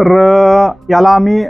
तर याला आम्ही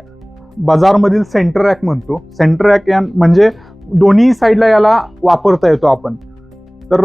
बाजारमधील सेंटर रॅक म्हणतो. सेंटर रॅक या म्हणजे दोन्ही साईडला याला वापरता येतो आपण. तर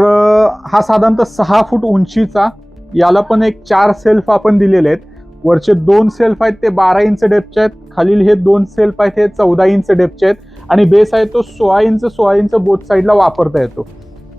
हा साधारणतः सहा फूट उंचीचा याला पण एक चार सेल्फ आपण दिलेले आहेत. वरचे दोन सेल्फ आहेत ते बारा इंच डेपचे आहेत. खालील हे दोन सेल्फ आहेत हे चौदा इंच डेपचे आहेत. आणि बेस आहे तो सोळा इंच सोळा इंच बोथ साईडला वापरता येतो.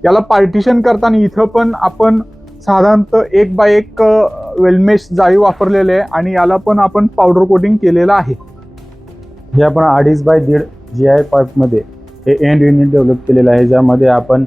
याला पार्टिशन करताना इथं पण आपण साधारणतः एक बाय एक वेलमेश जाळी वापरलेले आहे आणि याला पण आपण पावडर कोटिंग केलेलं आहे. हे आपण अडीच बाय दीड जी आय पाईपमध्ये हे एंड युनिट डेव्हलप केलेलं आहे ज्यामध्ये आपण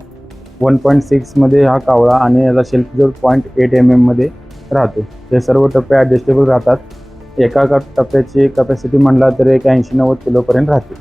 वन पॉईंट सिक्समध्ये हा कावळा आणि याचा शेल्फ जोड पॉईंट एट एम एममध्ये राहतो. हे सर्व टप्पे ॲडजस्टेबल राहतात. एका का टप्प्याची कॅपॅसिटी म्हणला तर एक ऐंशी नव्वद किलोपर्यंत राहते.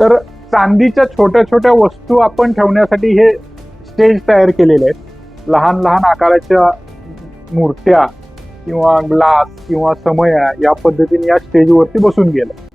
तर चांदीच्या छोट्या छोट्या वस्तू आपण ठेवण्यासाठी हे स्टेज तयार केलेले आहेत. लहान लहान आकाराच्या मूर्त्या किंवा ग्लास किंवा समया या पद्धतीने या स्टेजवरती बसून गेलं.